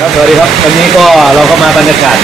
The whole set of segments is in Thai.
ครับสวัสดีครับวันนี้ก็เราก็มาบรรยากาศ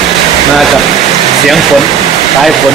มากับเสียงฝนสายฝน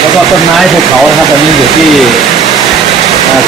แล้วก็ต้นไม้ภูเขานะครับตอนนี้อยู่ที่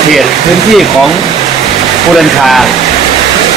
เขตพื้นที่ของภูเรนคา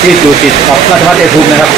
ที่อยู่ติดกับราชพัฒน์เอทุมนะครับ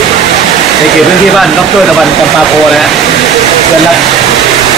ในเขตพื้นที่บ้านดรตะวันจำปาโพนะฮะเพื่อนรัก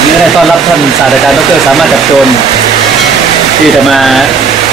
นี่ได้ต้อนรับท่านศาสตราจารย์ดรสามารถจับโจรที่จะมา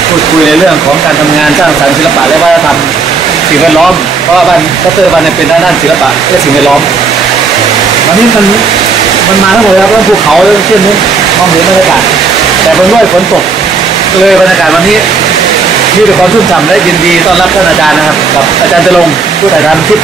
พูดคุยในเรื่องของการทำงานสร้างสรรค์ศิลปะและวัฒนธรรม สิ่งแวดล้อมเพราะว่าบ้านดรตะวันเนี่ยเป็นด้านด้านศิลปะและสิ่งแวดล้อมวันนี้มันมันมาทั้งหมดแล้วก็ภูเขาเช่นนี้มองเห็นบรรยากาศแต่บนด้วยฝนตกเลยบรรยากาศวันนี้มีแต่ความชุ่มฉ่ำและยินดีต้อนรับท่านอาจารย์นะครับกับอาจารย์จรงผู้ถ่ายทำคลิป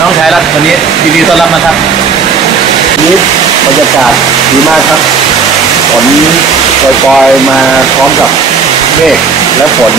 น้องชายรัฐวันนี้ยินดีต้อนรับนะครับนี้บรรยากาศดีมากครับฝนปล่อยๆมาพร้อมกับเมฆและฝน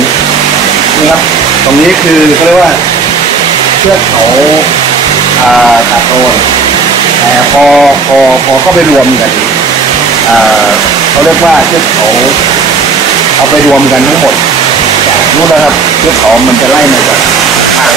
นี่ครับ ตรงนี้คือเขาเรียกว่า ชือกเขาอ่าตาโตนแต่พอพอพอเข้าไปรวมกันเขาเรียกว่าเทือกเขาเอาไปรวมกันทั้งหมดจากนู้นนะครับเทือกเขามันจะไล่มาจากทาง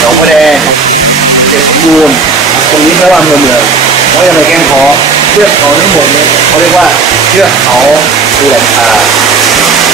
หนองพระแดงเขตสมบูรณ์ตรงนี้แปลว่าเมืองเมืองเขาจะไปแกล้งคอเทือกเขาทั้งหมดเนี่ยเขาเรียกว่าเทือกเขาภูหลังคา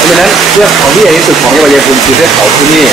ราะฉะนั้นเทือกเขาที่ใหญ่ที่สุดของจังหวัดชัยภูมิคือเทือกเขาที่นี่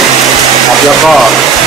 ครับแล้วก็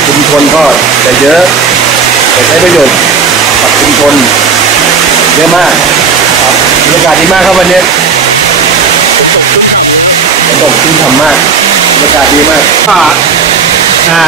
ชุมชนก็จะเยอะใช้ประโยชน์กับชุมชนเยอะมากครับบรรยากาศดีมากครับวันนี้ฝนตกชุ่มฉ่ำมากบรรยากาศดีมากก็อ่า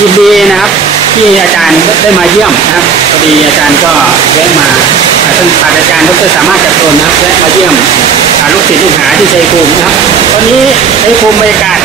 ยินดีนะครับที่อาจารย์ได้มาเยี่ยมนะครับพอดีอาจารย์ก็แวะมาอ่ท่านศาสตราจารย์ดรสามารถจัดโทนนะครับแวะมาเยี่ยม ลูกศิษย์ลูกหาที่ชัยภูมินะครับ ตอนนี้ชัยภูมิบรรยากาศ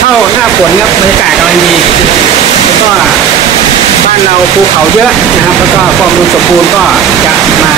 เข้าหน้าฝนครับบรรยากาศกำลังดีแล้วก็บ้านเราภูเขาเยอะนะครับ แล้วก็ความอุดมสมบูรณ์ก็จะมา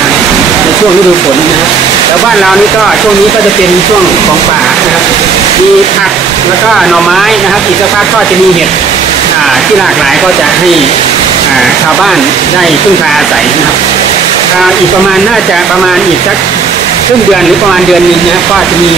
ในช่วงฤดูฝนนะครับแล้วบ้านเรานี่ก็ช่วงนี้ก็จะเป็นช่วงของป่านะครับ มีผักแล้วก็หน่อไม้นะครับ อีกสักพักก็จะมีเห็ดที่หลากหลายก็จะให้ชาวบ้านได้พึ่งพาอาศัยนะครับอีกประมาณน่าจะประมาณอีกสัก ครึ่งเดือนหรือประมาณเดือนนึงนะครับก็จะมี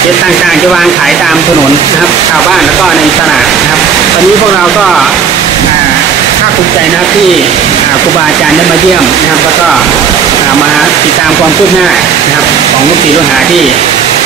เห็ดต่างๆจะวางขายตามถนนนะครับชาวบ้านแล้วก็ในตลาดนะครับตอนนี้พวกเราก็อ่าภาคภูมิใจนะครับที่อ่าครูบาอาจารย์ได้มาเยี่ยมนะครับ แล้วก็มาติดตามความคืบหน้านะครับ ของลูกศิษย์ลูกหาที่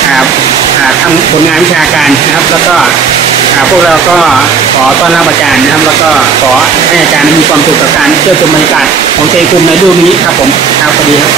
อ่าทำผลงานวิชาการนะครับ แล้วก็พวกเราก็ขอต้อนรับอาจารย์นะครับ แล้วก็ขอให้อาจารย์มีความสุขกับการเที่ยวชมบรรยากาศของเชยภูมิในฤดูนี้ครับผมครับสวัสดีครับ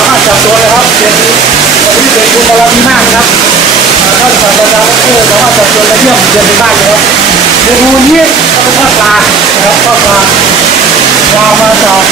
ามารถจับตัวนะครับเดี๋ยวนี้วันนี้เป็นคุณบารมีมากนะครับท่านศาสตราจารย์ดรสามารถจับตัวและเยี่ยมเยี่ยมในบ้านนะครับเมนูนี้ก็เป็นทอดปลานะครับทอดปลาปลามาจาก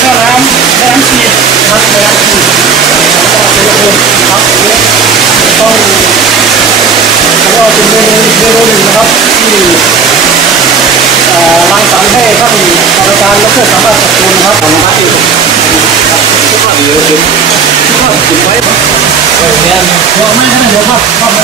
แม่น้ำแม่น้ำชีนะครับแม่น้ำชีนะครับเป็นเมนูครับอันนี้ต้องก็เป็นเมนูเมนูหนึ่งนะครับที่รังสรรค์ให้ท่านศาสตราจารย์ดรสามารถจัดการนะครับของพระที่ครับทุก ท่านเหลือเกินก็กินไว้เออเนี่ยเดี๋ยวไม่ให้เดี๋ยวครับครับไม่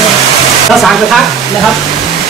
ภาษากระทะนะครับ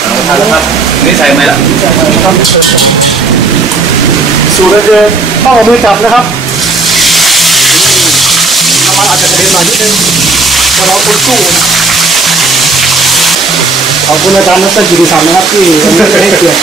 เอาทานแล้วครับนี่ใส่ไหมล่ะครับสูตรเดิมต้องเอามือจับนะครับน้ำมันอาจจะกระเด็นหน่อยนิดนึงเพราะเราคนสู้ขอบคุณอาจารย์นัทกิติศักดิ์นะครับที่วันนี้ให้เกียรติ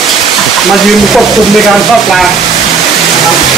มายืนควบคุมในการทอดปลา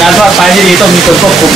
การทอดปลาที่ดีต้องมีคนควบคุม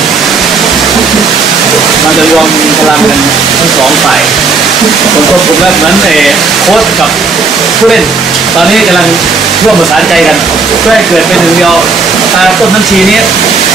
มันจะรวมพลังกันทั้งสองฝ่ายคนควบคุมแล้วเหมือนเอโค้ชกับผู้เล่น ตอนนี้กำลังร่วมประสานใจกันเพื่อให้เกิดเป็นหนึ่งเดียวปลาต้นน้ำชีนี้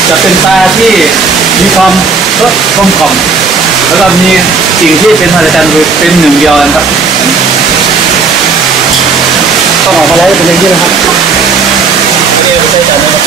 จะเป็นปลาที่มีความรสกลมกล่อมแล้วก็มีสิ่งที่เป็นมหัศจรรย์เป็นหนึ่งเดียวครับต้องออกมาแล้วเป็นอย่างนี้นะครับไม่ได้ใช้จานนะครับ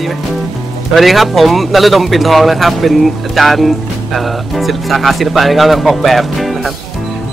ดีไหมสวัสดีครับผมนฤดมปิ่นทองนะครับ เป็นอาจารย์ศิลสาขาศิลปะในการออกแบบนะครับ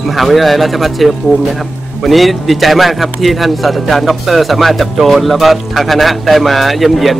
มหาวิทยาลัยราชภัฏชัยภูมินะครับ วันนี้ดีใจมากครับที่ท่านศาสตราจารย์ดร สามารถจับโจรแล้วก็ทางคณะได้มาเยี่ยมเยียน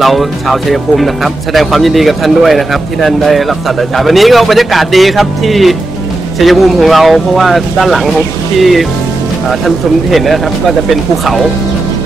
เราชาวชัยภูมินะครับ แสดงความยินดีกับท่านด้วยนะครับ ที่ท่านได้รับศาสตราจารย์วันนี้ก็บรรยากาศดีครับที่ชัยภูมิของเรา เพราะว่าด้านหลังของที่ท่านชมเห็นนะครับ ก็จะเป็นภูเขา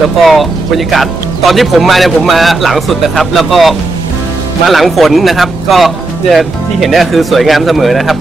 แล้วก็บรรยากาศตอนที่ผมมาเนี่ยผมมาหลังสุดนะครับ แล้วก็มาหลังฝนนะครับ ก็เนี่ยที่เห็นเนี่ยคือสวยงามเสมอนะครับ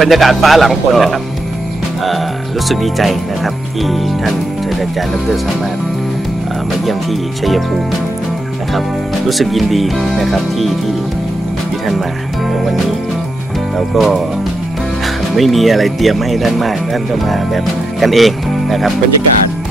บรรยากาศฟ้าหลังฝนนะครับเอ่อรู้สึกดีใจนะครับที่ท่านศาสตราจารย์ดรสามารถเอ่อมาเยี่ยมที่ชัยภูมินะครับ รู้สึกยินดีนะครับที่ที่ที่ท่านมาในวันนี้เราก็ไม่มีอะไรเตรียมให้ท่านมากท่านก็มาแบบกันเองนะครับบรรยากาศเป็นยังไง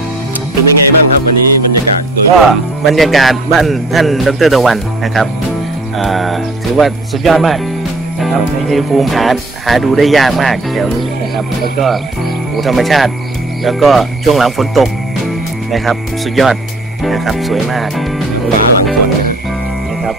บ้างครับวันนี้บรรยากาศโดยรก็วมบรรยากาศบ้านท่านดรตะวันนะครับอ่าถือว่าสุดยอดมากนะครับในชัยภูมิหาหาดูได้ยากมากแถวนี้นะครับ แล้วก็โอ้ธรรมชาติ แล้วก็ช่วงหลังฝนตกนะครับ สุดยอดนะครับสวยมากนะครับ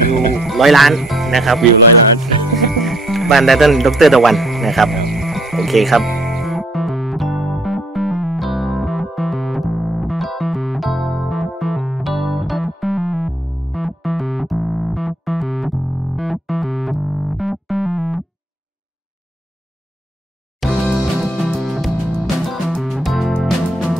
วิวร้อยล้านนะครับวิวร้อยล้าน บ้านท่านดรตะวันนะครับ โอเคครับ